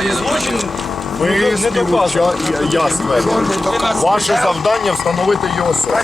є злочин. Ви не співуча... Я стверджую. Ваше завдання встановити його особу.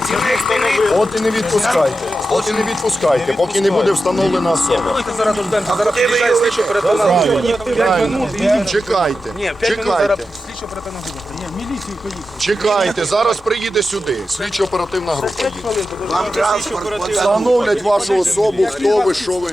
От і не відпускайте. От і не відпускайте, поки не буде встановлена особа. Зараз дождемося. Зараз приїжджає слідчо оперативна група. П'ять минут і Чекайте. Ні, 5 минут зараз Чекайте. слідчо оперативна група. Ні, міліцію поїхали. Чекайте. Зараз приїде сюди. Слідчо оперативна група їде. Вам транспорт Встановлять вашу особу, хто ви, що ви.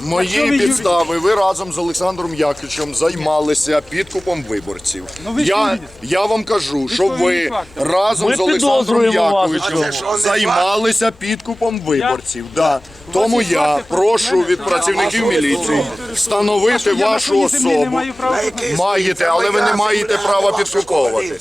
Мої підстави. Ви разом з Олександром Яковичем займалися підкупом виборців. Ну, ви Я, я вам кажу, що ви разом Ми з Олександром підозрюємо вас. Яковичем А це що, не займалися підкупом виборців. Да. Тому я прошу від працівників міліції встановити вашу особу. маю права. Маєте, але ви не маєте права підкуповувати.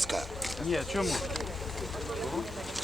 Ні, чому?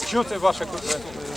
Що це ваша е,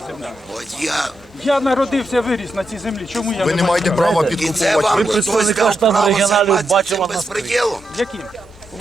земля? От я. Я народився, виріс на цій землі. Чому я Ви не маєте права І це підкуповувати вам хтось представника дав право регіоналів займатися цим безпреділом? Яким?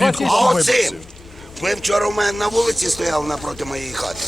А оцим. Ви вчора у мене на вулиці стояли напроти моєї хати.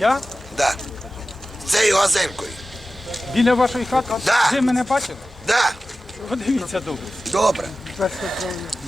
Я? Да. Цією газелькою. Біля вашої хати? Да. Ви мене бачили? Да. Подивіться добре. Добре.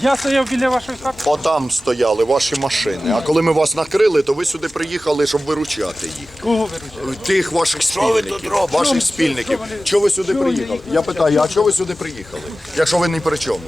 Я стояв біля вашої хати. Отам стояли ваші машини. А коли ми вас накрили, то ви сюди приїхали, щоб виручати їх. Кого виручили? Тих ваших ви тут спільників, робите? ваших спільників. Чого ви сюди приїхали? Я питаю, а чого ви сюди приїхали? Якщо ви ні при чому?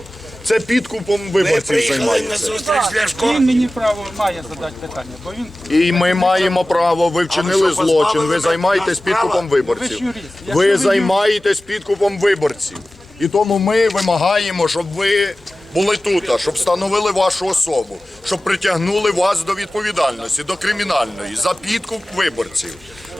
Це підкупом виборців приїхали на займаєтеся. зустріч з Він мені право має задати питання, бо він І ми маємо право, ви вчинили злочин, ви займаєтесь підкупом Ви виборців. ж юрист. Якщо Ви ви займаєтесь підкупом виборців. І тому ми вимагаємо, щоб ви були тут, щоб встановили вашу особу, щоб притягнули вас до відповідальності, до кримінальної, за підкуп виборців.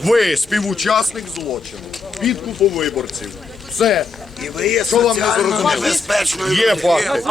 Ви співучасник злочину, підкупу виборців. Все. І ви є Що вам не соціально зрозуміло? небезпечною Є факти.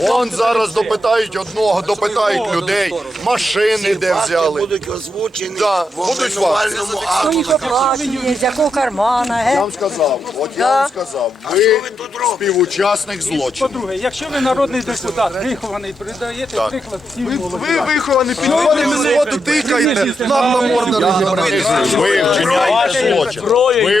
Он зараз допитають одного, допитають людей, машини Ці де взяли. будуть озвучені Да, в будуть обвинувальному акту. Плачені, з якого кармана, Я ге? вам сказав, от я вам сказав, ви ви співучасник злочину. По-друге, якщо ви народний депутат, вихований, передаєте Так. приклад всім молодим. виховані, підходите згоду, тикаєте, нам на морду Я не принижую. Ви вчиняєте злочин. Ви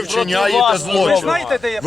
вчиняєте злочин. Ви знаєте,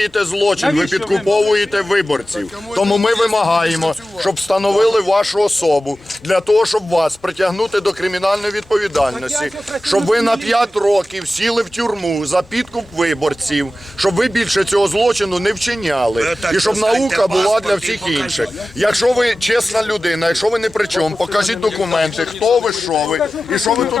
вчиняєте злочин. Ви підкуповуєте виборців. Тому ми вимагаємо, щоб встановили вашу особу для того, щоб вас притягнути до кримінальної відповідальності, щоб ви на 5 років сіли в тюрму за підкуп виборців, щоб ви більше цього злочину не вчиняли, і щоб наука була для всіх інших. Якщо ви чесна людина, якщо ви не при чому, покажіть документи, хто ви, що ви, і що ви тут.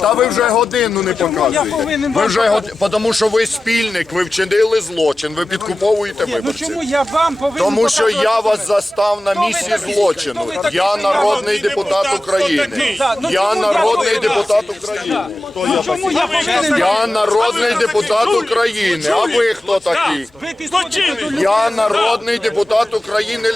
Та ви вже годину не показуєте. Ви вже год... тому що ви спільник, ви вчинили злочин, ви підкуповуєте Ні, ну виборців. чому я вам повинен Тому що показувати я вас застав на місці такий? злочину. Хто ви такий, Я народний депутат України. Да, ну Я чому я народний повинен- депутат України. Я Ну чому я повинен? Я народний депутат України. А ви хто такий? Ви підходите до Я народний депутат України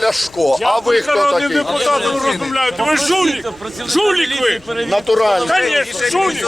Ляшко. А ви хто народним такий? депутатом розмовляєте. Ви жулік! Жулік ви! Натурально. Звісно, жулік!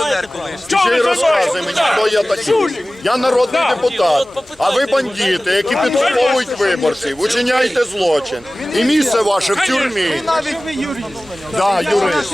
Ще й ви розказує мені, хто я такий. Я народний депутат, а ви бандити, які підкуповують виборців, учиняєте злочин. І місце ваше в тюрмі. Навіть ви юрист. Да, юрист.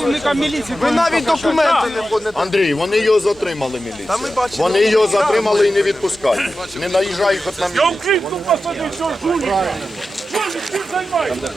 Ви навіть документи не будете. Андрій, вони його затримали міліція. Вони його затримали і не відпускають. Не наїжджай хоч на Я міліцію. посадив цього жуліка! Жулік, чим займаєтесь?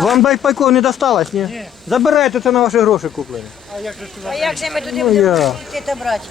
Вам байпайко не досталось, ні? Забирайте це на ваші гроші куплені. А як же ми туди Ну, будемо я. йти та брати?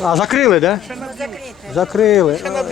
А, закрили, да? Закрити. Закрили. Воно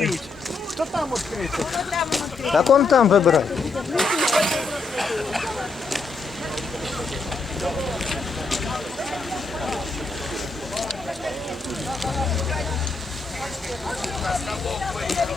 там внутрі. Так он там забирай.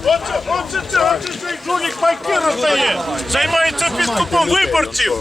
Оце, оце це, оце цей жулік пайки роздає. Займається підкупом виборців.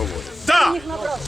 Да.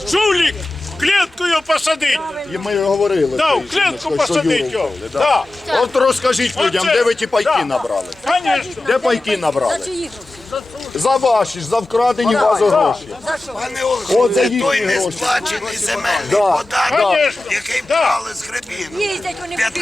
Жулік, в клітку його посадить. І ми говорили. Да, в клітку посадить його. да. Да. От розкажіть людям, де ви ті пайки да. набрали? Конечно. Де пайки набрали? За ваші ж, за вкрадені у вас гроші. Пане От за це їхні той гроші. несплачений земельний Да, податок, Конечно. який Да. брали з гребіну. Їздять вони по 15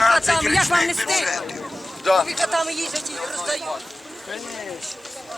пікатами, як вам не річних стидно? бюджетів. По пікатами їздять і роздають.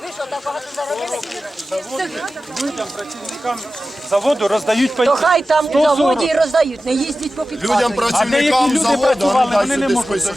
Ви що, так багато заробили? Людям, працівникам заводу роздають пайки. То хай там у заводі і роздають, не їздять по підказу. Людям А деякі працівникам люди заводу, працювали, дай вони не сюди можуть список.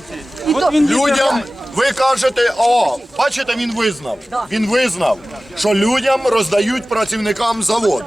Людям ви кажете, о, бачите, він визнав. Він визнав, що людям роздають працівникам заводу.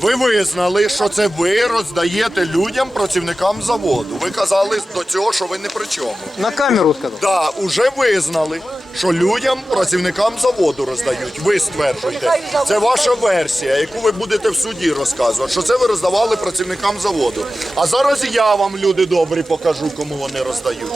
Ви визнали, що це ви роздаєте людям працівникам заводу. Ви казали до цього, що ви не при чому. На камеру сказав. Да, уже визнали, що людям, працівникам заводу роздають. Ви стверджуєте. Це ваша версія, яку ви будете в суді розказувати, що це ви роздавали працівникам заводу. А зараз я вам, люди добрі, покажу, кому вони роздають.